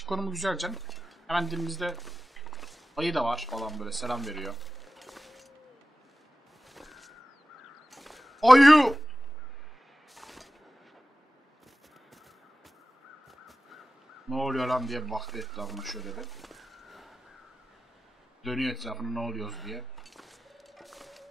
konumu güzel can. Hemen dibimizde ayı da var falan böyle selam veriyor. Ayı! Ne oluyor lan diye baktı etrafına şöyle bir. Dönüyor etrafına ne oluyoruz diye.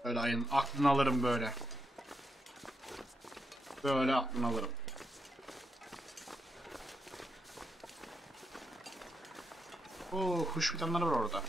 Böyle ayın aklını alırım böyle. Böyle aklını alırım. Oo, kuş fidanları var orada.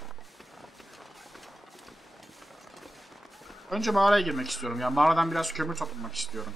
Önce mağaraya girmek istiyorum ya. Mağaradan biraz kömür toplamak istiyorum.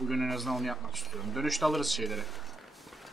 Bugün en azından onu yapmak istiyorum. Dönüşte alırız şeyleri.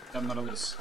Fidanları alırız.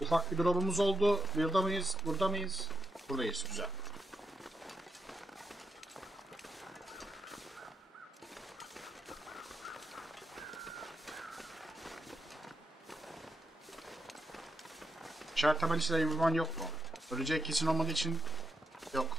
Ufak bir drop'umuz oldu. Burada mıyız? Burada mıyız? Buradayız. Güzel. İşaret tabancasıyla vurman yok mu? Öleceği kesin olmadığı için yok.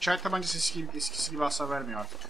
İşaret tabancası gibi, eskisi gibi hasar vermiyor artık.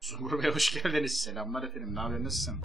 Sungur Bey hoş geldiniz. Selamlar efendim. Ne haber? Nasılsın?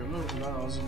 Kömür lazım.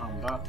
Aha da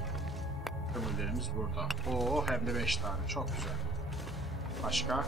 kömürlerimiz burada. Oo hem de 5 tane. Çok güzel. Başka?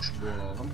Şu alalım.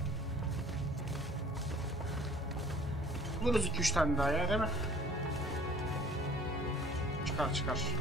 Buluruz 2-3 tane daha ya değil mi? Çıkar çıkar.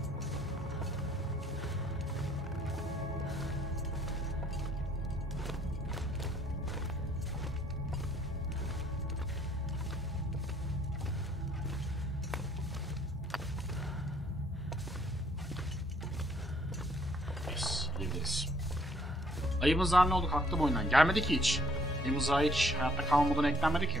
Ayı mızrağı ne oldu? Kalktı mı oyundan? Gelmedi ki hiç. Mızrağı hiç hayatta kalma moduna eklenmedi ki.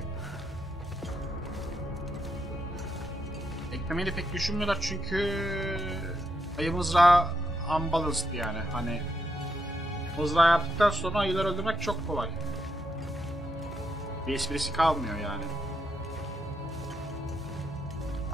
Eklemeyi de pek düşünmüyorlar çünkü ayı mızrağı unbalanced yani. Hani mızrağı yaptıktan sonra ayıları öldürmek çok kolay. Bir esprisi kalmıyor yani.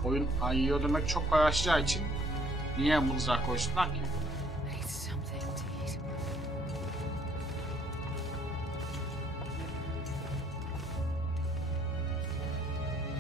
Oyun ayıyı öldürmek çok kolaylaşacağı için niye mızrak koysunlar ki?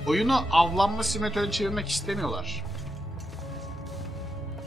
Oyunu avlanma simülatörüne çevirmek istemiyorlar.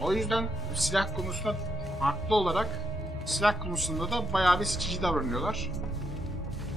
O yüzden silah konusunda haklı olarak silah konusunda da bayağı bir seçici davranıyorlar.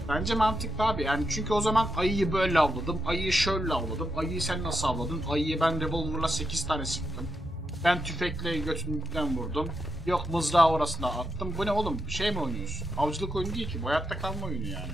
Bence mantıklı abi. Yani çünkü o zaman ayıyı böyle avladım, ayıyı şöyle avladım, ayıyı sen nasıl avladın, ayıyı ben revolver'la 8 tane sıktım. Ben tüfekle götünden vurdum. Yok mızrağı orasına attım. Bu ne oğlum? Şey mi oynuyorsun? Avcılık oyunu değil ki. Bu hayatta kalma oyunu yani.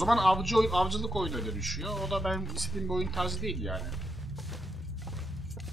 Zaman avcı oyun, avcılık oyuna dönüşüyor. O da ben istediğim bir oyun tarzı değil yani.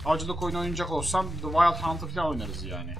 Avcılık oyunu oynayacak olsam The Wild Hunt'ı falan oynarız yani.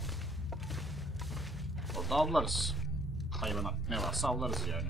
Orada avlarız. Hayvanat ne varsa avlarız yani.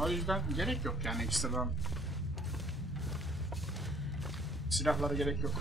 O yüzden gerek yok yani ekstradan. Silahlara gerek yok.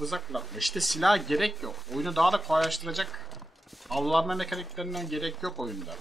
Bızak bırakma. İşte silah gerek yok. Oyunu daha da kolaylaştıracak avlanma mekaniklerinden gerek yok oyunda.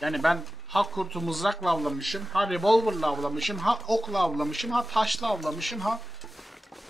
Yani ben Ha kurtu mızrakla avlamışım, ha revolverla avlamışım, ha okla avlamışım, ha taşla avlamışım, ha...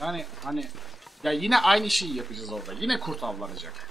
Yani hani... Ya yine aynı şeyi yapacağız orada. Yine kurt avlanacak.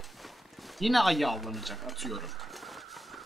Yine ayı avlanacak atıyorum.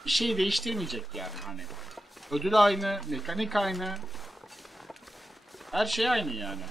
Bir şey değiştirmeyecek yani hani. Ödül aynı, mekanik aynı. Her şey aynı yani.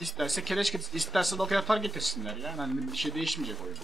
İsterse keleş getir, isterse roket atar getirsinler ya. Yani bir şey değişmeyecek oyun.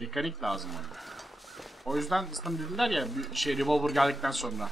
Mekanik lazım oyunda. O yüzden zaten dediler ya bir şey revolver geldikten sonra.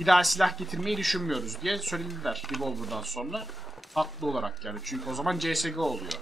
Bir daha silah getirmeyi düşünmüyoruz diye söylediler revolver'dan sonra. Haklı olarak yani çünkü o zaman CSGO oluyor.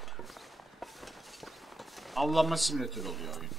Avlanma simülatörü oluyor oyun.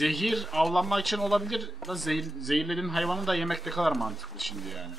Zehir avlanma için olabilir da zehir, zehirlediğin hayvanı da yemek ne kadar mantıklı şimdi yani.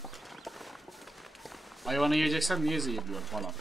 Hayvanı yiyeceksen niye zehirliyorsun falan.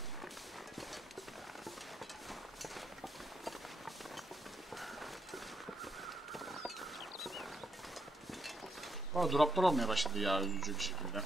Aa, droplar olmaya başladı ya üzücü bir şekilde.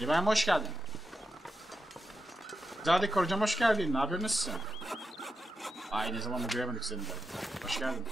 İbrahim hoş geldin. Zadik hocam hoş geldin. Ne yapıyorsun? Nasılsın? Ay ne zaman göremedik seni de. Hoş geldin.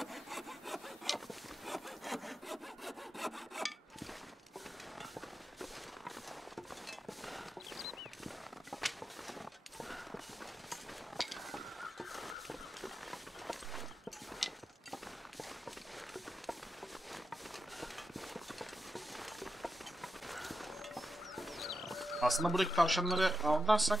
Aslında buradaki tavşanları avlarsak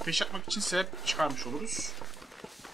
ateş yapmak için sebep çıkarmış oluruz.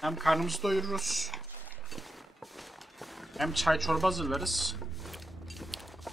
Hem karnımızı doyururuz. Hem çay çorba hazırlarız.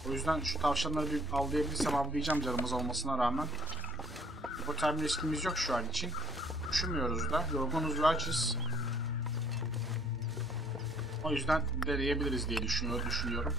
O yüzden şu tavşanları bir avlayabilirsem avlayacağım canımız olmasına rağmen. Hipotermi riskimiz yok şu an için. Üşümüyoruz da. Yorgunuz ve açız. O yüzden deneyebiliriz diye düşünüyor, düşünüyorum.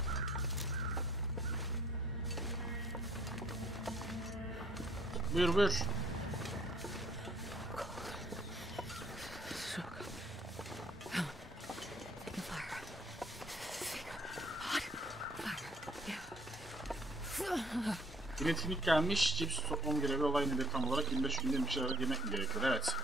Buyur buyur. Yine timik gelmiş. Cips toplama görevi olay nedir tam olarak 25 günde bir şey aralık yemek mi gerekiyor? Evet.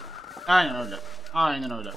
Aynen öyle. Aynen öyle.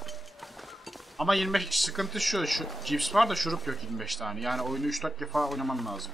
Ama 25 sıkıntı şu, şu cips var da şurup yok 25 tane. Yani oyunu 3-4 defa oynaman lazım.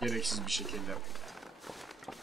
Gereksiz bir şekilde.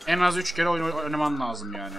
En az 3 kere oynaman lazım yani.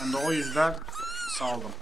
Ben de o yüzden saldım.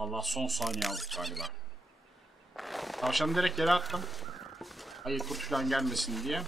Allah son saniye aldık galiba. Tavşanı direkt yere attım. Ayı kurt falan gelmesin diye.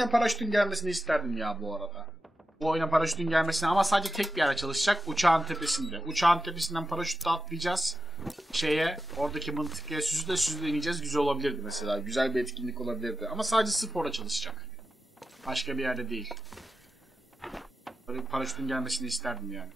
Oyuna paraşütün gelmesini isterdim ya bu arada. Bu oyuna paraşütün gelmesini ama sadece tek bir yere çalışacak. Uçağın tepesinde. Uçağın tepesinden paraşütle atlayacağız. Şeye, oradaki mıntıkaya süzüle süzüle ineceğiz. Güzel olabilirdi mesela. Güzel bir etkinlik olabilirdi. Ama sadece orada çalışacak. Başka bir yerde değil. Paraşütün gelmesini isterdim yani.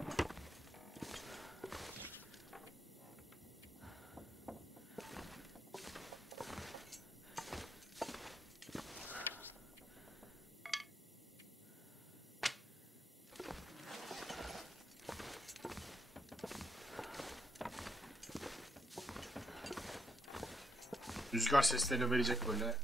Rüzgar sesleri verecek böyle.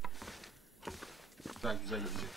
Güzel güzel gidecek.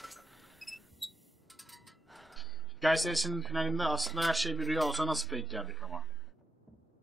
Hikaye serisinin finalinde aslında her şey bir rüya olsa nasıl fake yerdik ama.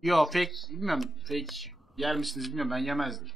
Yo fake bilmiyorum fake yer misiniz bilmiyorum ben yemezdim.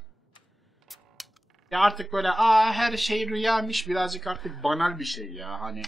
Ya artık böyle aa her şey rüyamış birazcık artık banal bir şey ya hani.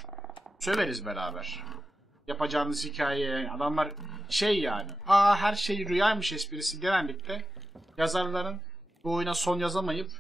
Söveriz beraber. yapacağınız hikaye adamlar şey yani aa her şey rüyaymış esprisi genellikle yazarların bu oyuna son yazamayıp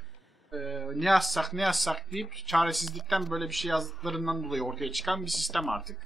e, ne yazsak ne yazsak deyip çaresizlikten böyle bir şey yazdıklarından dolayı ortaya çıkan bir sistem artık.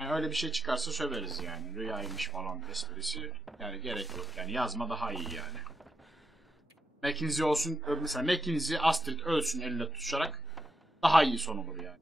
Yani öyle bir şey çıkarsa söveriz yani. Rüyaymış falan esprisi. Yani gerek yok. Yani yazma daha iyi yani. Mackenzie olsun, mesela Mackenzie Astrid ölsün elle tutuşarak daha iyi son olur yani.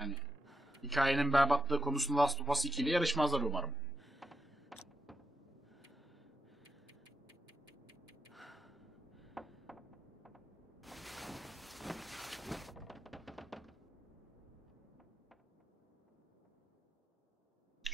Yani hikayenin berbatlığı konusunda Last of Us 2 ile yarışmazlar umarım.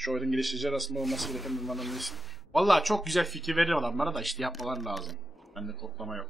Şu oyunun geliştiriciler arasında olması gereken bir birisi. Valla çok güzel fikir veriyorlar bana da işte yapmalar lazım. Bende kodlama yok.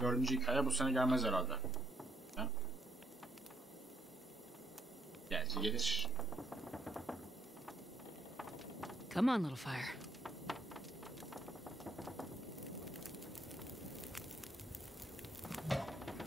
Dördüncü hikaye bu sene gelmez herhalde. Belki gelir. Come on, little fire.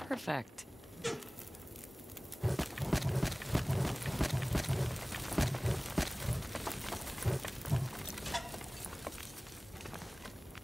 Perfect.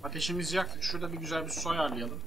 Ateşimizi yaktık. Şurada bir güzel bir su ayarlayalım.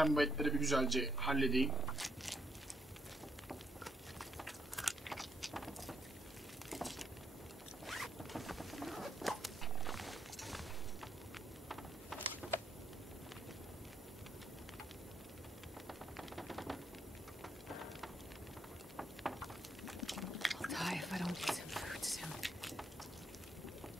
Ben bu etleri bir güzelce halledeyim.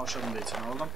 Tavşanın da etini alalım.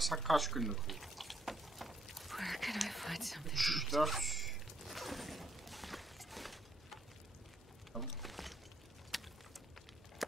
Alsak kaç günlük olur? Where can I find something? 3, 4... Tamam.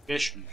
5 gün.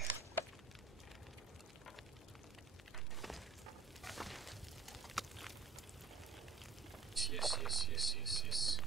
Yes, yes, yes, yes, yes.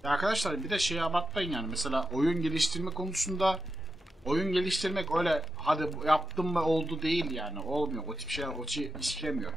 Ya arkadaşlar bir de şeyi abartmayın yani. Mesela oyun geliştirme konusunda oyun geliştirmek öyle hadi yaptım ve oldu değil yani. Olmuyor. O tip şeyler o şey işlemiyor.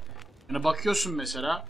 Yani bakıyorsun mesela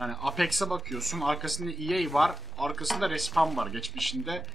yani Apex'e bakıyorsun arkasında EA var arkasında Respawn var. Geçmişinde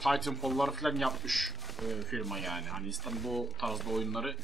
Titanfall'ları falan yapmış e, firma yani. Hani İstanbul bu tarzda oyunları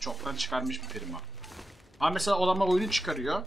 çoktan çıkarmış bir firma. Ama mesela adamlar oyunu çıkarıyor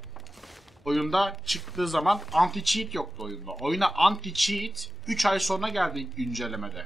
oyunda çıktığı zaman anti cheat yoktu oyunda. Oyuna anti cheat 3 ay sonra geldi ilk güncellemede.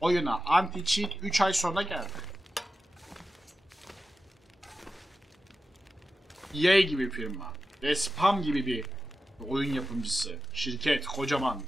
Oyuna anti cheat 3 ay sonra geldi. EA gibi firma, Respawn gibi bir oyun yapımcısı, şirket, kocaman.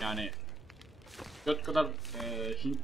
Yani 4 kadar e, Hint,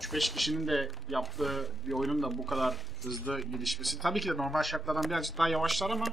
3-5 kişinin de yaptığı bir oyunun da bu kadar hızlı gelişmesi tabii ki de normal şartlardan birazcık daha yavaşlar ama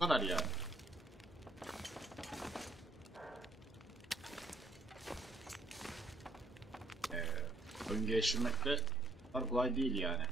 kadar yani. Ee, oyun geliştirmek de kolay değil yani.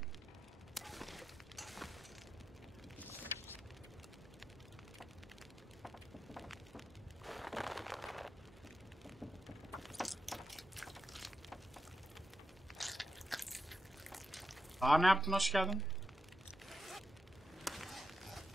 Aa ne yaptın hoş geldin.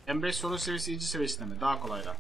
Embrace sorun seviyesi ikinci seviyesinde mi? Daha kolay da.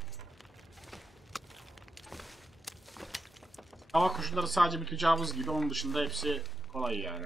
Hava koşulları sadece bir tecavüz gibi onun dışında hepsi kolay yani.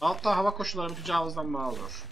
Altta hava koşulları bir tecavüzden daha zor.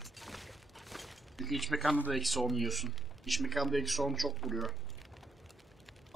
Çünkü iç mekanda da eksi 10 yiyorsun. İç mekanda eksi 10 çok vuruyor.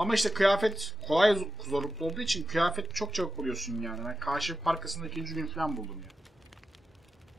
Ama işte kıyafet kolay zorluklu olduğu için kıyafet çok çabuk buluyorsun yani. Ben karşı parkasında ikinci gün falan buldum ya.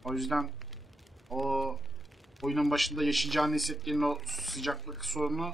O yüzden o oyunun başında yaşayacağını hissettiğin o sıcaklık sorunu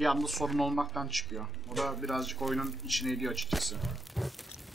bir anda sorun olmaktan çıkıyor. O da birazcık oyunun içine ediyor açıkçası.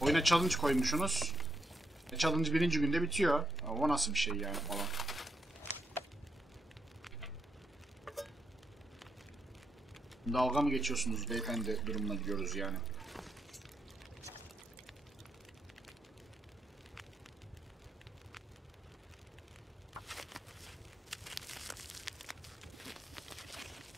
Oyuna challenge koymuşsunuz. E challenge birinci günde bitiyor. O nasıl bir şey yani falan. Dalga mı geçiyorsunuz beyefendi durumuna gidiyoruz yani.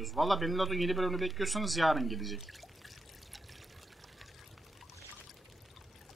Bekliyoruz. Valla Benimle yeni bölümünü bekliyorsanız yarın gelecek.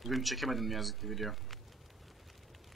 Bugün çekemedim yazık ki video.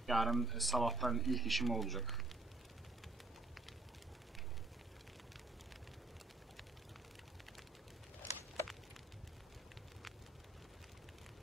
Yarın e, sabahtan ilk işim olacak.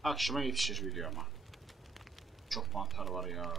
Akşama yetişir video ama. Çok mantar var ya.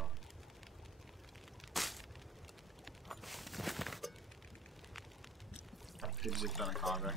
Yap bize bir tane kahve.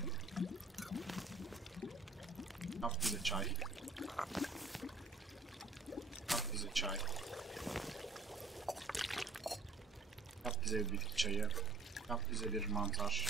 Yap bize çay. Yap bize çay. Yap bize bir çayı. Yap bize bir mantar.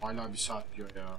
Hala bir saat diyor ya.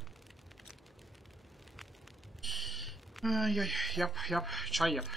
Ay ay yap yap çay yap.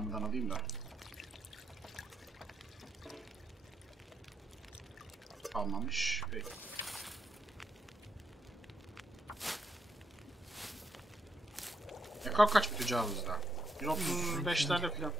Yağmurdan alayım da. Kalmamış. Peki. Ekar kaç bir tecavüzde? 135'lerde falan.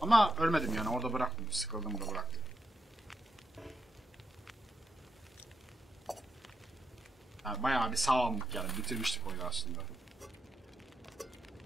Ama ölmedim yani orada bıraktım. Sıkıldım da bıraktım. Yani bayağı bir sağlamlık yani bitirmiştik oyunu aslında.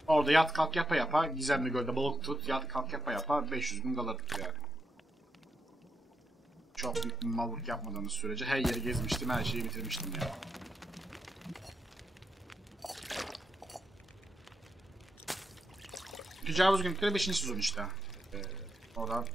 Orada yat kalk yapa yapa gizemli gölde balık tut yat kalk yapa yapa 500 gün kalırdık yani. Çok büyük bir mallık yapmadığımız sürece her yeri gezmiştim her şeyi bitirmiştim yani. Tecavüz günlükleri 5. sezon işte. Ee, oradan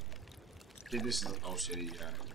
gelirsiniz o seriyi yani.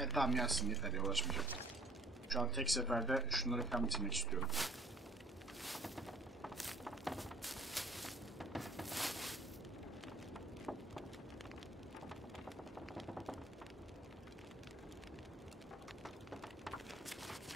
Evet tamam yazsın yeter ya uğraşmayacağım. Şu an tek seferde şunları falan bitirmek istiyorum.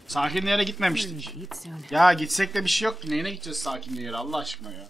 Sakin yere gitmemiştik. Ya gitsek de bir şey yok ki. Neyine gideceğiz sakin yere Allah aşkına ya.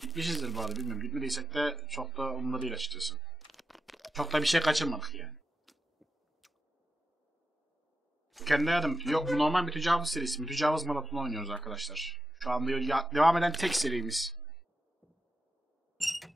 Gitmişizdir arada bilmiyorum. Gitmediysek de çok da umurda değil açıkçası. Çok da bir şey kaçırmadık yani. Kendi adım. Yok bu normal bir tecavüz serisi. Bir tecavüz maratonu oynuyoruz arkadaşlar. Şu anda ya- devam eden tek serimiz.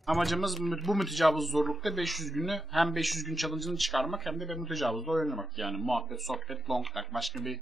Amacımız bu mütecavüz zorlukta 500 günü hem 500 gün challenge'ını çıkarmak hem de ben mütecavüzle oynamak. Yani muhabbet, sohbet, long dark. Başka bir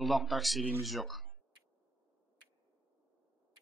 Long Dark serimiz yok.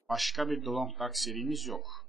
Başka bir Long Dark serimiz yok.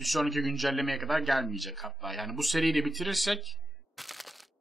Bir sonraki güncellemeye kadar gelmeyecek hatta. Yani bu seriyi de bitirirsek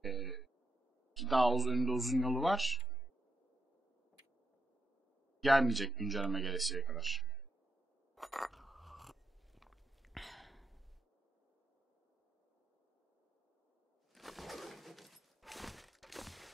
e, daha uzun önünde uzun yolu var. Gelmeyecek güncelleme gelesiye kadar.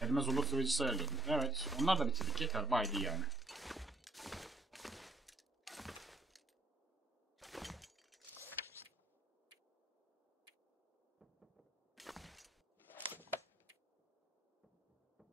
Elime zorluk kılıcısı ayarladım. Evet. Onlar da bitirdik. Yeter. Baydı yani.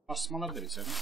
Asmaları da bitirelim.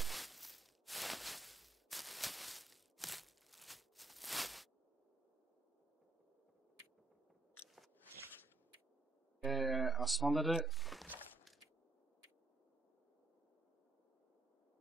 Ee, asmaları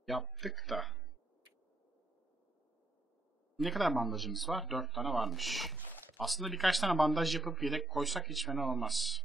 yaptık da ne kadar bandajımız var? 4 tane varmış. Aslında birkaç tane bandaj yapıp yedek koysak hiç fena olmaz.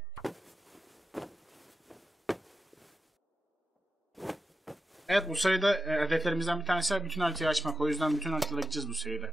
Evet bu seride e, hedeflerimizden bir tanesi bütün haritayı açmak. O yüzden bütün haritada gideceğiz bu seride.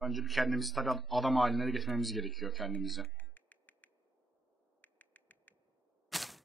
Önce bir kendimizi tabi adam haline getirmemiz gerekiyor kendimizi.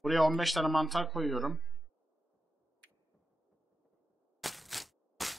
Buraya 15 tane mantar koyuyorum.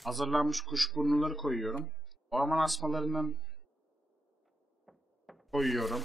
Hazırlanmış kuşburnuları koyuyorum. Orman asmalarının koyuyorum.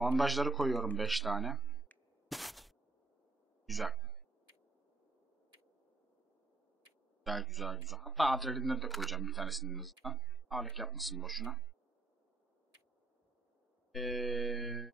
Bandajları koyuyorum 5 tane. Güzel. Güzel güzel güzel. Hatta adrenalinleri de koyacağım bir tanesinin azından. Ağırlık yapmasın boşuna. Eee...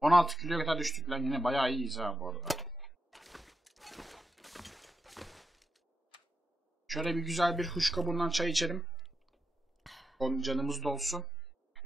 ...16 kiloya kadar düştük lan yine bayağı iyiyiz ha bu arada. Şöyle bir güzel bir huş kabuğundan çay içelim. Onun canımız dolsun.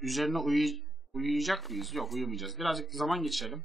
Üzerine uyu uyuyacak mıyız? Yok uyumayacağız. Birazcık zaman geçirelim.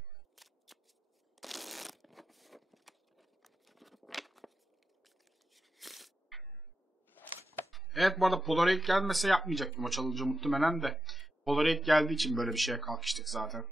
Evet bu arada Polaroid gelmese yapmayacaktım o challenge muhtemelen de. Polaroid geldiği için böyle bir şeye kalkıştık zaten.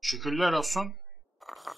Şükürler olsun.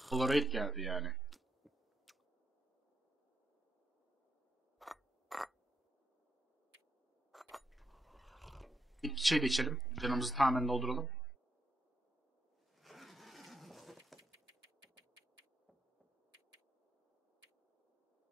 Polaroid geldi yani. Bir şey de içelim. Canımızı tamamen dolduralım.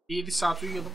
Bir 7 saat uyuyalım.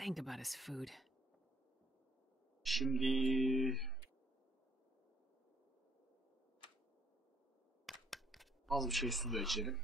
Think about is food. Şimdi az bir şey su da içelim.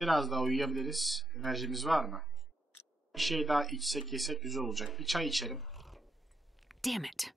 Biraz daha uyuyabiliriz. Enerjimiz var mı? Bir şey daha içsek yesek güzel olacak. Bir çay içelim. Damn it.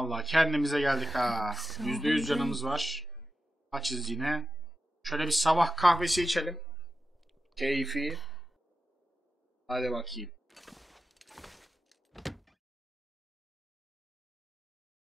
Allah kendimize geldik ha. Yüzde yüz canımız var. Açız yine. Şöyle bir sabah kahvesi içelim. Keyfi. Hadi bakayım.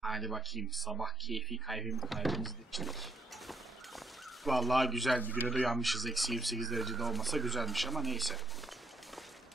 Hadi bakayım sabah keyfi kahvemizi de içtik. Vallahi güzel bir güne de uyanmışız. Eksi 28 derecede olmasa güzelmiş ama neyse.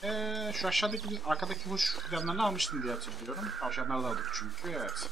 Ee, şu aşağıdaki arkadaki hoş fidanlarını almıştım diye hatırlıyorum. Tavşanları da aldık çünkü evet.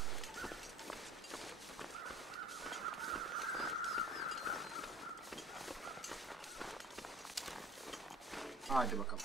Haydi bakalım.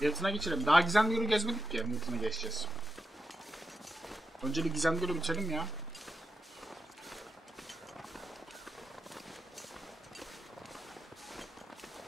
Milton'a geçelim. Daha Gizemli Gölü gezmedik ki. Milton'a geçeceğiz. Önce bir Gizemli Gölü bitirelim ya.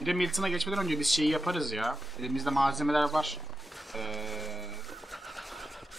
Bir de Milton'a geçmeden önce biz şeyi yaparız ya. Elimizde malzemeler var. Ee,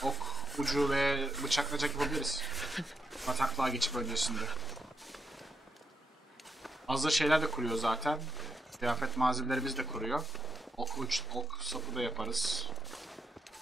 ok, ucu ve bıçaklayacak yapabiliriz. Bataklığa geçip öncesinde. Hazır şeyler de kuruyor zaten. Kıyafet malzemelerimiz de kuruyor. Ok uç, ok sapı da yaparız.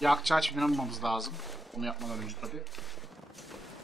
Yakçı aç filan bulmamız lazım. Onu yapmadan önce tabi.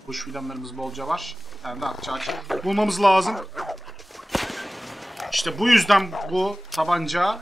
Kuş fidanlarımız bolca var. Bir tane de akça aç bulmamız lazım. İşte bu yüzden bu tabanca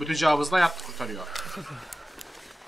bütün cevabızla yattı kurtarıyor.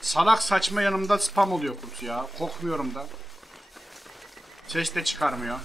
Salak saçma yanımda spam oluyor kurt ya. Kokmuyorum da. Ses de çıkarmıyor.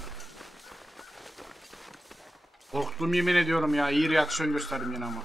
Korktum yemin ediyorum ya. İyi reaksiyon gösterdim yine ama.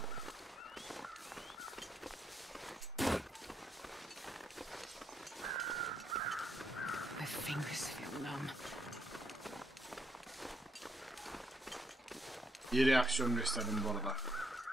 İyi reaksiyon gösterdim bu arada.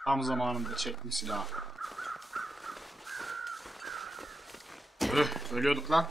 Tam zamanında çektim silahı. Öh, ölüyorduk lan.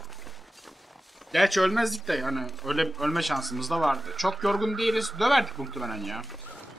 Gerçi ölmezdik de yani öyle ölme şansımız da vardı. Çok yorgun değiliz. Döverdik muhtemelen ya.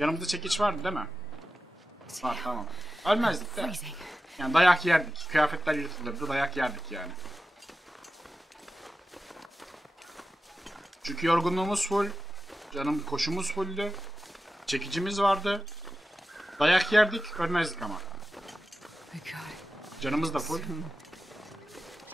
Yanımızda çekiç vardı değil mi? Var tamam. Ölmezdik de. Yani dayak yerdik. Kıyafetler yırtılırdı. Dayak yerdik yani. Çünkü yorgunluğumuz full. Canım koşumuz fulldü. Çekicimiz vardı. Dayak yerdik. Ölmezdik ama. Canımız da full.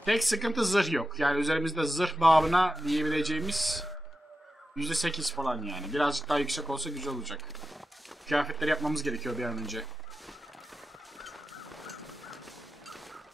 Tek sıkıntı zırh yok. Yani üzerimizde zırh babına diyebileceğimiz %8 falan yani. Birazcık daha yüksek olsa güzel olacak. Kıyafetleri yapmamız gerekiyor bir an önce.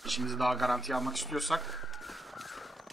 İşimizi daha garantiye almak istiyorsak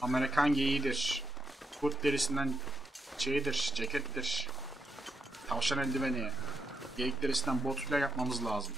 Amerikan geyiğidir. Kurt derisinden şeyidir, cekettir. Tavşan eldiveni. Geyik derisinden bot yapmamız lazım.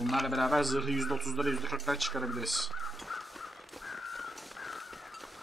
Bunlarla beraber zırhı %30'lara %40'lara çıkarabiliriz.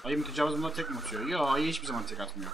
Ayı mütecavız buna tek mi atıyor? Yo ayı hiçbir zaman tek atmıyor.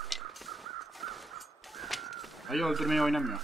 Ayı öldürmeyi oynamıyor.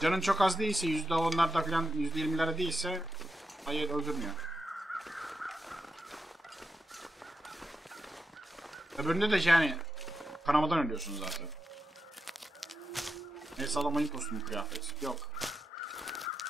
Canın çok az değilse %10'larda falan %20'lerde değilse ayı öldürmüyor. Öbüründe de yani kanamadan ölüyorsun zaten. Neyse alamayın kostümü kıyafet. Yok.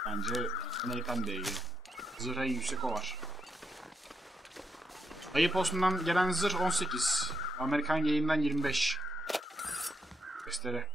Bence Amerikan değil. Zırh en yüksek o var. Ayı postundan gelen zırh 18. Amerikan geyiğinden 25. Testere.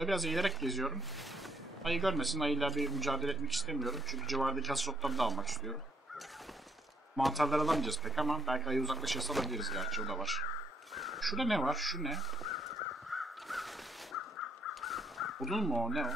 Biraz eğilerek geziyorum. Ayı görmesin. Ayıyla bir mücadele etmek istemiyorum. Çünkü civardaki hasrotları da almak istiyorum. Mantarları alamayacağız pek ama belki ayı uzaklaşırsa alabiliriz gerçi o da var. Şurada ne var? Şu ne? Odun mu o? Ne o?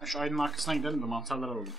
Ha, Şu ayının arkasına gidelim de mantarlar alalım.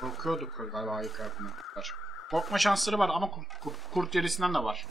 Korkuyorduk galiba ayı kıyafetinden. Korkma şansları var ama kurt, kurt, kurt derisinden de var.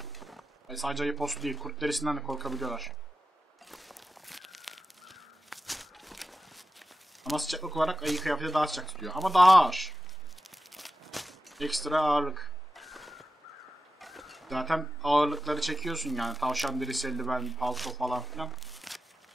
Sadece ayı postu değil, kurt derisinden de korkabiliyorlar. Ama sıcaklık olarak ayı kıyafeti daha sıcak tutuyor. Ama daha ağır. Ekstra ağırlık. Zaten ağırlıkları çekiyorsun yani. Tavşan derisi, eldiven, palto falan filan.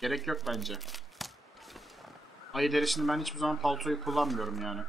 Gerek yok bence. Ayı derisini ben hiçbir zaman paltoyu kullanmıyorum yani.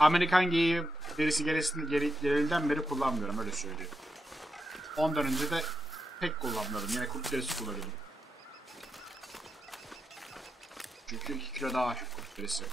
Amerikan geyiği derisi gerisini, beri kullanmıyorum öyle söyleyeyim. Ondan önce de pek kullanmıyordum. Yine kurt derisi kullanıyordum. Çünkü 2 kilo daha hafif kurt derisi.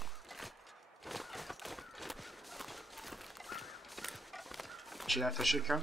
Bir şeyler taşırken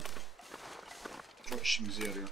çok işimize yarıyor.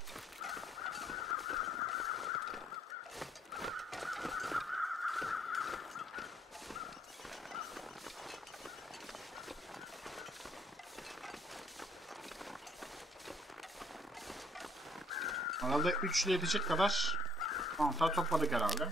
Herhalde 3 ile yetecek kadar mantar topladık herhalde.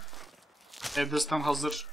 Evdestan hazır.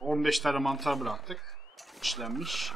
15 tane mantar bıraktık. İşlenmiş.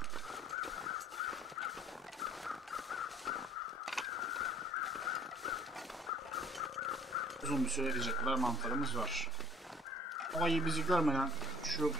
Uzun bir süre edecek kadar mantarımız var. Havayı bizi görmeden şu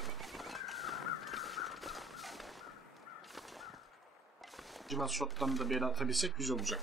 Civas shot'tan da bir el atabilsek güzel olacak.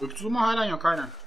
Öktülme halen yok aynen.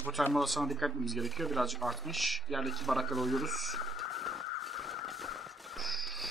Hipotermi olasılığına dikkat etmemiz gerekiyor. Birazcık artmış. Yerdeki baraklara uyuyoruz.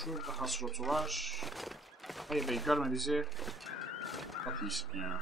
Şurada hasrotu var. Hayır bey görme bizi. Çok iyisin ya.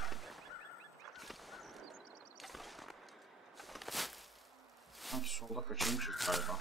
Sanki solda kaçırmışız galiba.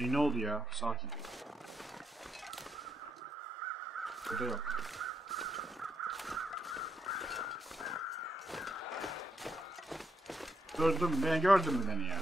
E ne oldu ya? Sakin. Burada yok. Gördün mü? Beni gördün mü beni ya?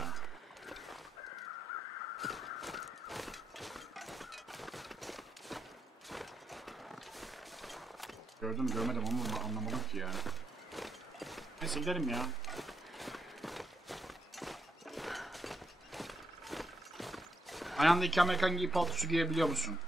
Gördüm görmedim ama anlamadım ki yani. Neyse gidelim ya. Aynı anda iki Amerikan giyip paltosu giyebiliyor musun?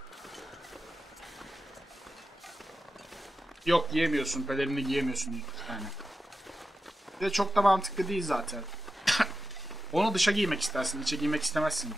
Yok giyemiyorsun. Pelerini giyemiyorsun yani. De çok da mantıklı değil zaten. Onu dışa giymek istersin. içe giymek istemezsin.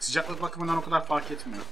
Sıcaklık bakımından o kadar fark etmiyor.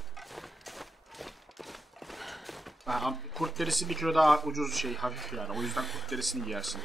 Kurt derisi bir kilo daha ucuz şey hafif yani. O yüzden kurt derisini giyersin.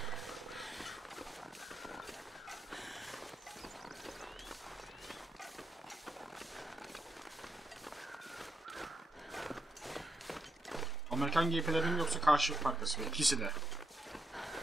Amerikan giy pelerin yoksa karşı parkası mı? İkisi de.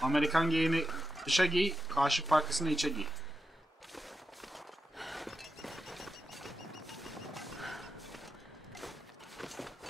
Amerikan giyini dışa giy, karşı parkasını içe giy.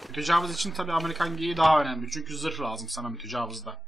Mütecavız için tabi Amerikan giyi daha önemli. Çünkü zırh lazım sana mütecavızda.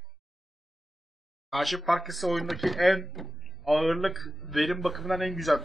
Karşı parkası oyundaki en ağırlık verim bakımından en güzel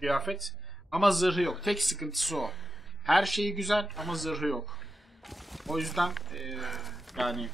kıyafet. Ama zırhı yok. Tek sıkıntısı o. Her şeyi güzel ama zırhı yok. O yüzden eee, yani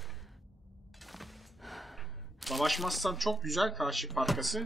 savaşmazsan çok güzel karşı parkası.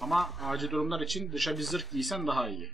Ama acil durumlar için dışa bir zırh giysen daha iyi.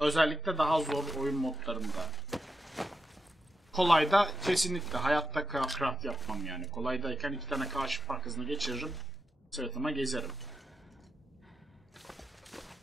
Özellikle daha zor oyun modlarında. Kolayda kesinlikle hayatta craft yapmam yani. Kolaydayken iki tane karşı park hızını geçiririm. Sırtıma gezerim.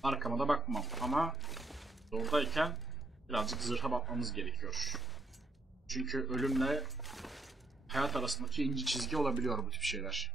Arkama da bakmam ama zordayken birazcık zırha bakmamız gerekiyor. Çünkü ölümle hayat arasındaki ince çizgi olabiliyor bu tip şeyler.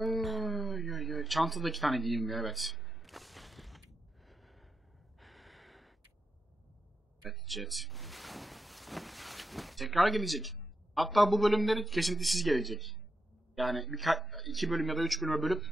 Ay, ay, ay. Çantada iki tane giyeyim ya evet. Evet jet. Tekrar gelecek. Hatta bu bölümleri kesintisiz gelecek. Yani birka- iki bölüm ya da üç bölüme bölüp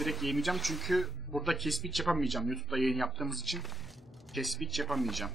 direkt yayınlayacağım çünkü burada kesbik yapamayacağım. YouTube'da yayın yaptığımız için kesbik yapamayacağım.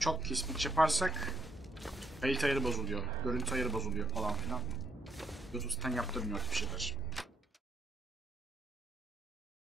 Çok kesbik yaparsak kayıt ayarı bozuluyor, görüntü ayarı bozuluyor falan filan. YouTube'dan yaptırmıyor o tip şeyler.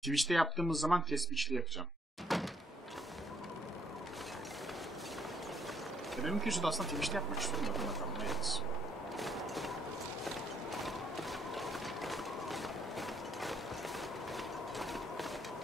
Twitch'te yaptığımız zaman kesbiçli yapacağım. Ya mümkünse de aslında Twitch'te yapmak istiyorum da bakalım evet.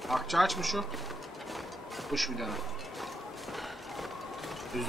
Akça aç mı Kuş bir tane. Düzdü.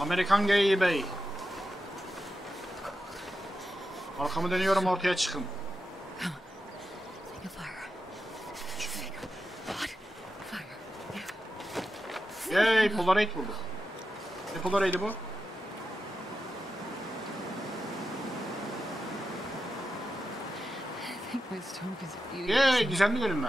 Amerikan Gay Bey. Arkamı dönüyorum ortaya çıkın. Yay Polaroid bulduk. Ne Polaroid'i bu? Yay gizemli bölüm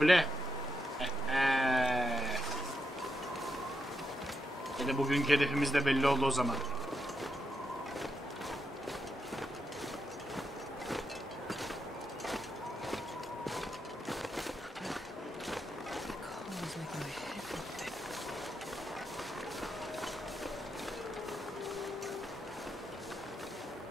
Eee. Ya da bugünkü hedefimiz de belli oldu o zaman.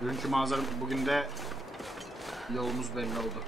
Bugünkü manzara bugün de yolumuz belli oldu.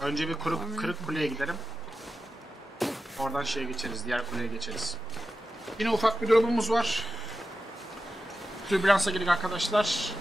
Önce bir kırık, kırık kuleye gidelim. Oradan şeye geçeriz, diğer kuleye geçeriz. Yine ufak bir durumumuz var. Türbülansa girdik arkadaşlar.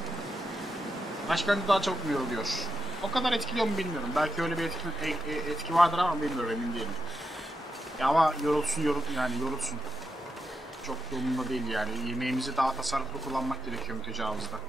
Başkanı daha çabuk mu yoruluyor? O kadar etkiliyor mu bilmiyorum. Belki öyle bir etki, e- e- etki vardır ama bilmiyorum emin değilim. Ya ama yorulsun yorul yani yorulsun. Çok da umurumda değil yani. Yemeğimizi daha tasarruflu kullanmak gerekiyor mütecavızda.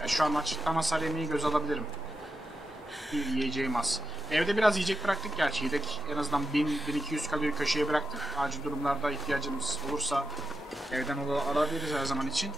Ya şu an açıktan hasar yemeği göz alabilirim. Bir yiyeceğim az. Evde biraz yiyecek bıraktık gerçi. Yedek en azından 1000-1200 kalori köşeye bıraktık. Acil durumlarda ihtiyacımız olursa evden alabiliriz her zaman için.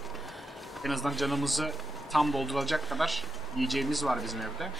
En azından canımızı tam dolduracak kadar yiyeceğimiz var bizim evde.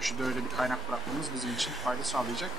Şu da öyle bir kaynak bırakmamız bizim için fayda sağlayacak.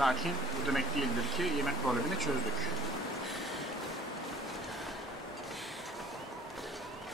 Lakin bu demek değildir ki yemek problemini çözdük.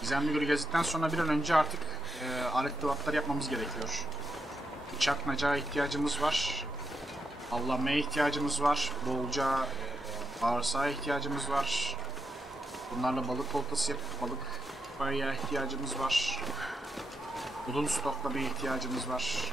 Gizemli Gölü gezdikten sonra bir an önce artık e, alet dıvatları yapmamız gerekiyor. Bıçak nacağa ihtiyacımız var. Avlanmaya ihtiyacımız var. Bolca e, bağırsağa ihtiyacımız var. Bunlarla balık oltası yapıp balık paraya ihtiyacımız var. Odun stokla bir ihtiyacımız var.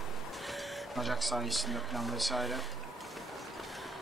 Nacak sayesinde falan vesaire.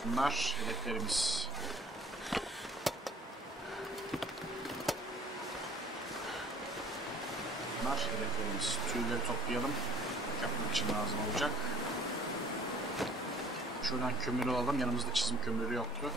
Bunlar hedeflerimiz. Bunlar hedeflerimiz. Tüyleri toplayalım. Yapmak için lazım olacak. Şuradan kömürü alalım. Yanımızda çizim kömürü yoktu.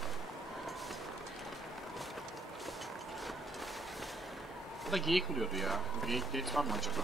Burada geyik oluyordu ya. Bu geyik et var mı acaba?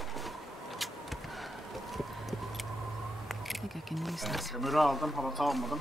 I think I can use Evet, kömürü aldım, halata almadım.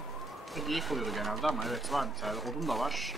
Burada geyik oluyordu genelde ama evet var bir tane. Odun da var.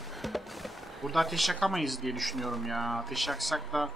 Burada ateş yakamayız diye düşünüyorum ya. Ateş yaksak da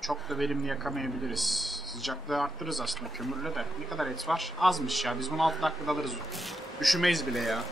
çok da verimli yakamayabiliriz. Sıcaklığı arttırırız aslında kömürle de. Ne kadar et var? Azmış ya. Biz bunu 6 dakikada alırız. Üşümeyiz bile ya.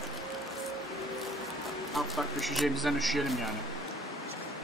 6 dakika üşüyeceğimizden üşüyelim yani.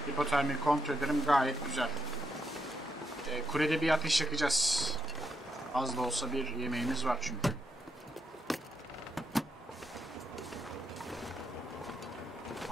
Hipotermi kontrol ederim gayet güzel. Ee, kulede bir ateş yakacağız. Az da olsa bir yemeğimiz var çünkü.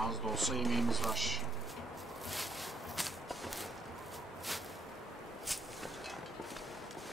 Az da olsa yemeğimiz var.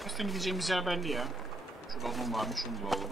Aslında gideceğimiz yer belli ya. Şurada odun varmış, şunu bulalım.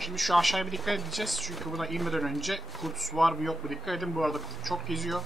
Şimdi şu aşağıya bir dikkat edeceğiz. Çünkü buna inmeden önce kurt var mı yok mu dikkat edin. Bu arada kurt çok geziyor.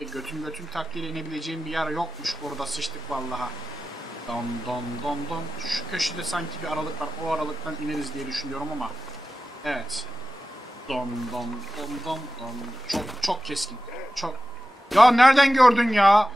Ee, götüm götüm taktiğiyle inebileceğim bir yer yokmuş. Orada sıçtık vallaha. Don don don don. Şu köşede sanki bir aralık var. O aralıktan ineriz diye düşünüyorum ama. Evet. Don don don don don. Çok çok keskin. Çok. Ya nereden gördün ya?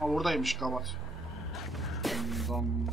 Ha buradaymış don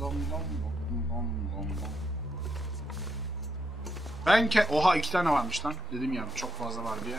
don don don don don don. Ben ke... Oha iki tane varmış lan. Dedim ya çok fazla var diye.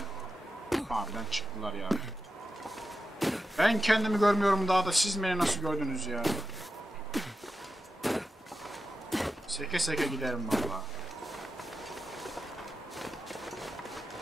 Harbiden çıktılar ya. Ben kendimi görmüyorum daha da siz beni nasıl gördünüz ya? Seke seke giderim valla.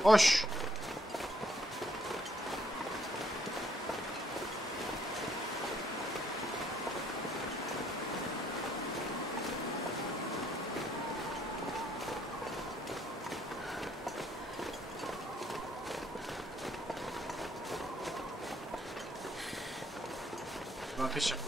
Hoş.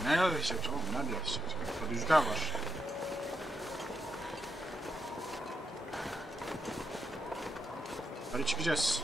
Nerede ateş yakacağım oğlum? Nerede? Burada rüzgar var. Hadi çıkacağız.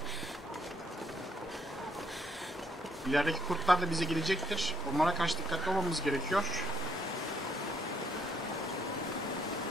İlerideki kurtlar da bize gelecektir. Onlara karşı dikkatli olmamız gerekiyor.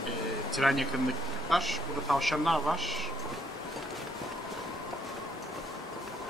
Ee, tren yakınındaki. Burada tavşanlar var.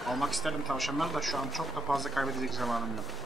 Almak isterim tavşanları da şu an çok da fazla kaybedecek zamanım yok.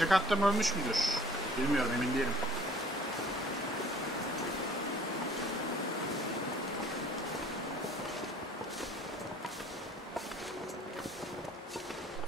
Fişek attım ölmüş müdür? Bilmiyorum emin değilim.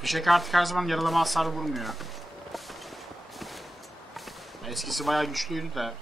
Fişek artık her zaman yaralama hasar vurmuyor. Eskisi bayağı güçlüydü de.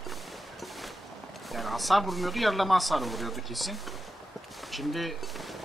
Yani hasar vurmuyordu, yaralama hasarı vuruyordu kesin. Şimdi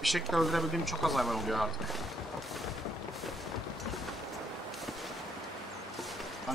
bir şekilde öldürebildiğim çok az hayvan oluyor artık.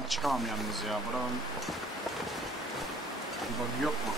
Ben çıkamam yalnız ya. Buranın bir bug'ı yok mu?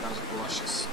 Birazcık dolaşacağız.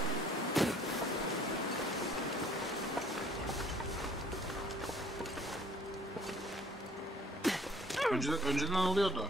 Önceden, önceden oluyordu.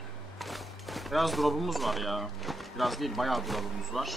Biraz drop'umuz var ya. Biraz değil, bayağı drop'umuz var.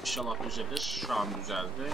İnşallah düzelir. Şu an düzeldi.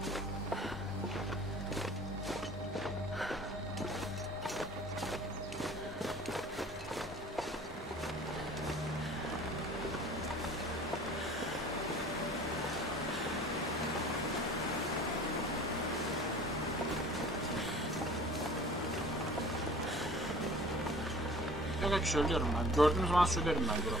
Söylüyorum ben. Gördüğüm zaman söylerim ben yok.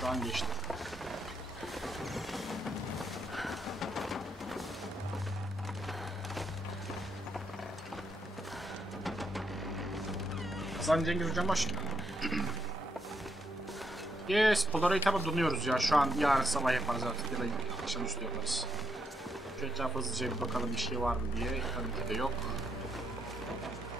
Şu an geçti. Hasan Cengiz hocam hoş. Yes, Polaroid tabi donuyoruz ya. Şu an yarın sabah yaparız artık ya da akşamüstü yaparız. Şu etrafa hızlıca bir bakalım bir şey var mı diye. Tabii ki de yok.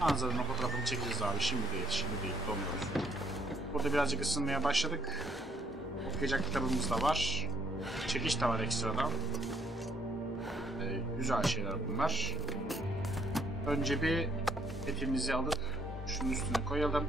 Manzaranın fotoğrafını çekeceğiz abi. Şimdi değil, şimdi değil. Donuyoruz. Burada birazcık ısınmaya başladık. Okuyacak kitabımız da var. Çekiş de var ekstradan. Ee, güzel şeyler bunlar. Önce bir etimizi alıp şunun üstüne koyalım.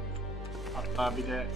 Hatta bir de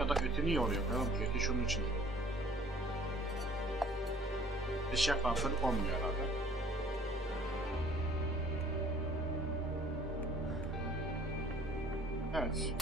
ya da ötü niye oraya koyalım ki? Ötü şunun için. Eşya farkları olmuyor herhalde.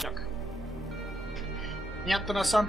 Yak. Ne yaptın Hasan?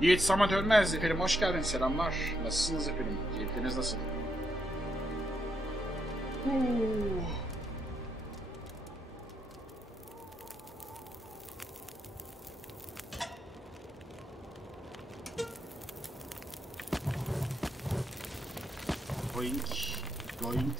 Yiğit Samet Ölmez efendim, hoş geldin, selamlar. Nasılsınız efendim? Keyifleriniz nasıl? Boink, boink,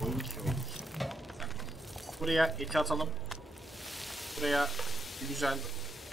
boink, boink. Buraya eti atalım. Buraya güzel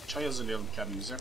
çay hazırlayalım kendimize.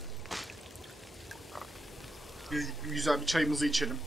Güzel bir çayımızı içelim.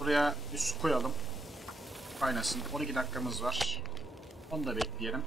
Buraya bir su koyalım. Kaynasın. 12 dakikamız var. Onu da bekleyelim.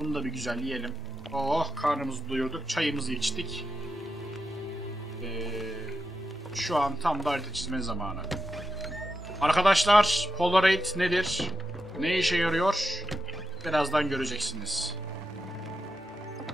Bunu da bir güzel yiyelim. Oh karnımızı doyurduk. Çayımızı içtik. Ee, şu an tam da harita çizme zamanı. Arkadaşlar Polaroid nedir? Ne işe yarıyor? Birazdan göreceksiniz.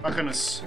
Bakınız.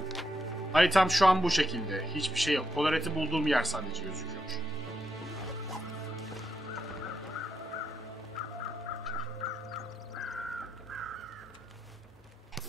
Haritam şu an bu şekilde. Hiçbir şey yok. Polaroid'i bulduğum yer sadece gözüküyor.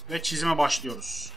Ve çizime başlıyoruz.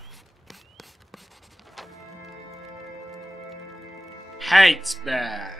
Hate be.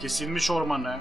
Kesilmiş ormanı.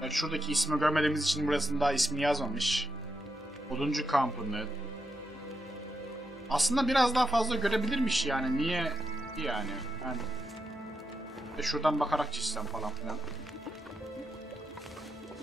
Evet, şuradaki ismi görmediğimiz için burasının daha ismini yazmamış. Oduncu kampını. Aslında biraz daha fazla görebilirmiş yani. Niye yani? Ben de şuradan bakarak çizsem falan filan.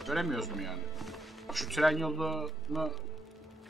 Göremiyoruz mu yani? Şu tren yolunu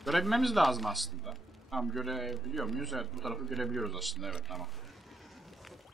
görebilmemiz lazım aslında. Tamam görebiliyor muyuz? Evet bu tarafı görebiliyoruz aslında. Evet tamam.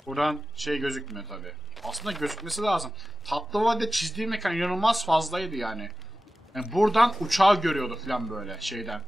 Buradan şey gözükmüyor tabi. Aslında gözükmesi lazım. Tatlı Vade çizdiği mekan inanılmaz fazlaydı yani. yani buradan uçağı görüyordu falan böyle şeyden.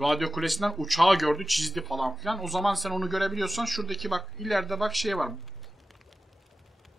Radyo kulesinden uçağı gördü çizdi falan filan. O zaman sen onu görebiliyorsan şuradaki bak ileride bak şey var.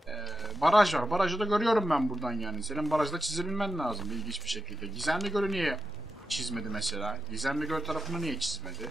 Ee, baraj var. Barajı da görüyorum ben buradan yani. Senin barajda çizebilmen lazım ilginç bir şekilde. Gizemli Gölü niye çizmedi mesela? Gizemli Göl tarafını niye çizmedi?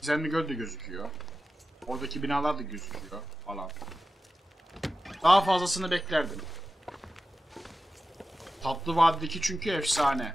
Gizemli Göl de gözüküyor. Oradaki binalar da gözüküyor falan. Daha fazlasını beklerdim. Tatlı Vadi'deki çünkü efsane.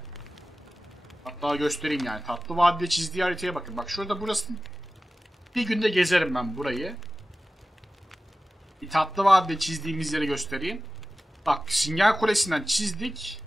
Hatta göstereyim yani. Tatlı Vadi'de çizdiği haritaya bakın. Bak şurada burası. Bir günde gezerim ben burayı. Bir Tatlı Vadi'de çizdiğimiz yeri göstereyim. Bak Sinyal Kulesi'nden çizdik.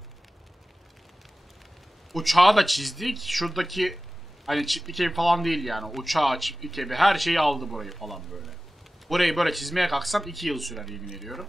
Uçağı da çizdik. Şuradaki Hani çiftlik evi falan değil yani. Uçağı, çiftlik evi her şeyi aldı burayı falan böyle. Burayı böyle çizmeye kalksam 2 yıl sürer yemin ediyorum.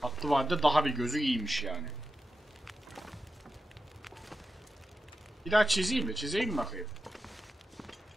Hattı vadide daha bir gözü iyiymiş yani. Bir daha çizeyim mi? Çizeyim mi bakayım?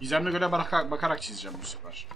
Gizemle göre bakarak, bakarak çizeceğim bu sefer.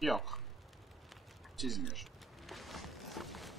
Yok. Çizmiyor.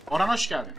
Orhan hoş geldin.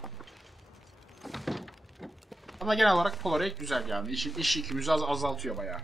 Ama genel olarak Polaroid güzel yani. İş, iş yükümüzü az, azaltıyor bayağı.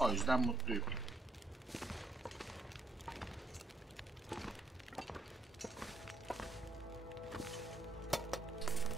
O yüzden mutluyum.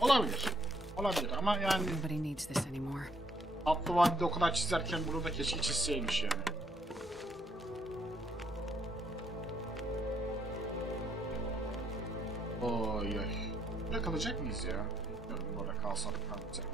Olabilir. Olabilir ama yani Nobody needs this anymore. Atlı Vadide o kadar çizerken bunu da keşke çizseymiş yani. Oy oy. Burada kalacak mıyız ya? Bilmiyorum burada kalsak kalacak.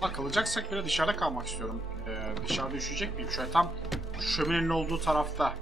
Ha kalacaksak böyle dışarıda kalmak istiyorum. Ee, dışarıda üşüyecek miyim? Şöyle tam şöminenin olduğu tarafta.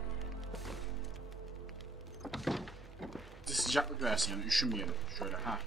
Sıcaklık versin yani üşümeyelim. Şöyle ha.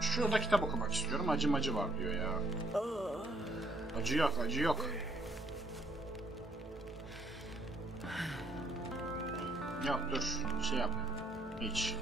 Şurada kitap okumak istiyorum. Acı macı var diyor ya. Acı yok, acı yok. Yok dur, şey yap. Hiç.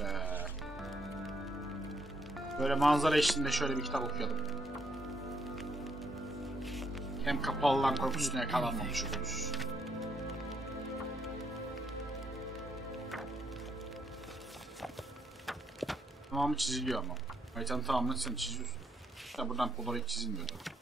Be. Böyle manzara eşliğinde şöyle bir kitap okuyalım. Hem kapalılan korkusuna yakalanmamış oluruz. Tamamı çiziliyor ama. Haritanın tamamını sen çiziyorsun. Ya buradan Polaroid çizilmiyor da.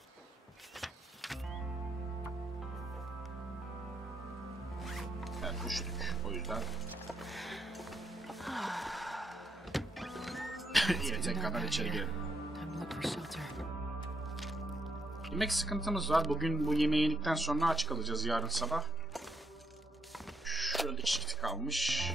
İçeri girelim. Yemek sıkıntımız var. Bugün bu yemeği yedikten sonra aç kalacağız yarın sabah. Şurada dikiş kiti kalmış.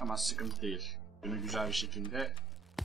Ama sıkıntı değil. Günü güzel bir şekilde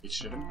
geçirelim.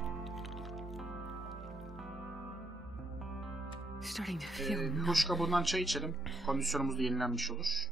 Ee, kuş kabuğundan çay içelim. Kondisyonumuz da yenilenmiş olur.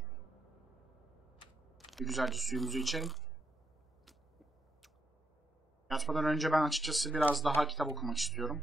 Bir güzelce suyumuzu içelim. Yatmadan önce ben açıkçası biraz daha kitap okumak istiyorum.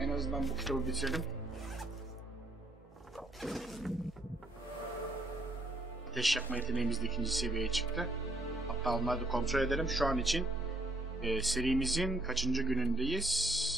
En azından bu kitabı bitirelim. Ateş yakma yeteneğimiz de ikinci seviyeye çıktı. Hatta onları da kontrol edelim. Şu an için e, serimizin kaçıncı günündeyiz?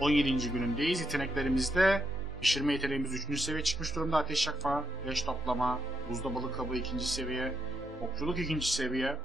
17. günündeyiz. Yeteneklerimizde pişirme yeteneğimiz 3. seviye çıkmış durumda. Ateş yakma, leş toplama, buzda balık kabı 2. seviye, okçuluk 2. seviye.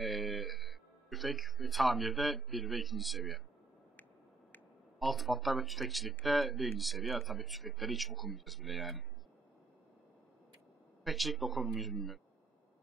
E, tüfek ve tamirde 1 ve 2. seviye. Alt patlar ve tüfekçilikte 1. seviye. Tabii tüfekleri hiç okumayacağız bile yani. Tüfekçilik de okur muyuz bilmiyorum.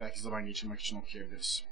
Belki zaman geçirmek için okuyabiliriz.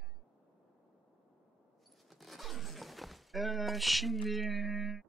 Ee, şimdi...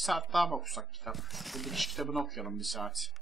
Bir saat daha mı okusak kitap? Bu dikiş kitabını okuyalım bir saat.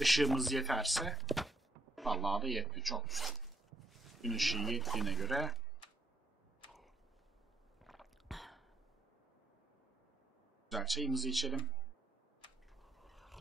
Işığımız yeterse. Vallahi da yetti. Çok güzel. Gün ışığı yettiğine göre Güzel çayımızı içelim.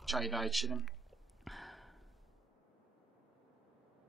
Çay daha içelim.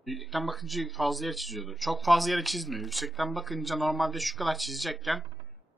Yüksekten bakınca fazla yer çiziyordu. Çok fazla yere çizmiyor. Yüksekten bakınca normalde şu kadar çizecekken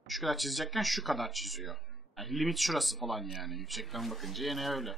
şu kadar çizecekken şu kadar çiziyor. Yani limit şurası falan yani. Yüksekten bakınca yine öyle.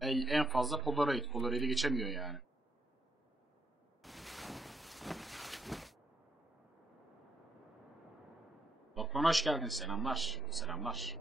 En, en fazla Polaroid. Polaroid'i geçemiyor yani. Lokman hoş geldin. Selamlar. Selamlar.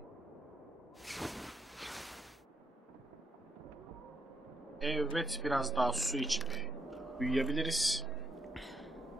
Evet biraz daha su içip uyuyabiliriz.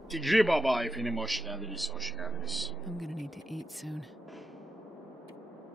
Tigri Baba efendim hoş geldiniz. Hoş geldiniz. I'm gonna need to eat soon.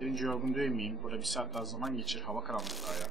Birinci yorgun değil miyim? Burada bir saat daha zaman geçir. Hava karanlık ya.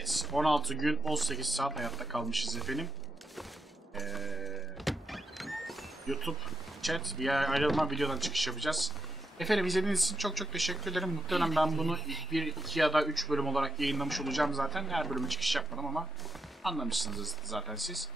Yes. 16 gün 18 saat hayatta kalmışız efendim. Ee, YouTube chat. Bir ayrılma videodan çıkış yapacağız. Efendim izlediğiniz için çok çok teşekkür ederim. Muhtemelen ben bunu bir, iki ya da üç bölüm olarak yayınlamış olacağım zaten. Her bölüme çıkış yapmadım ama anlamışsınız zaten siz.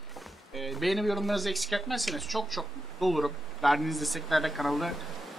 Ee, beğeni ve yorumlarınızı eksik etmezseniz çok çok mutlu olurum. Verdiğiniz desteklerle kanalı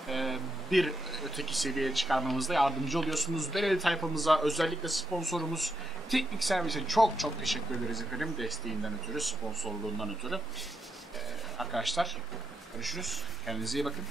e, bir öteki seviyeye çıkarmamızda yardımcı oluyorsunuz. Bereli tayfamıza özellikle sponsorumuz Teknik Servis'e çok çok teşekkür ederiz efendim. Desteğinden ötürü, sponsorluğundan ötürü. Ee, arkadaşlar görüşürüz. Kendinize iyi bakın.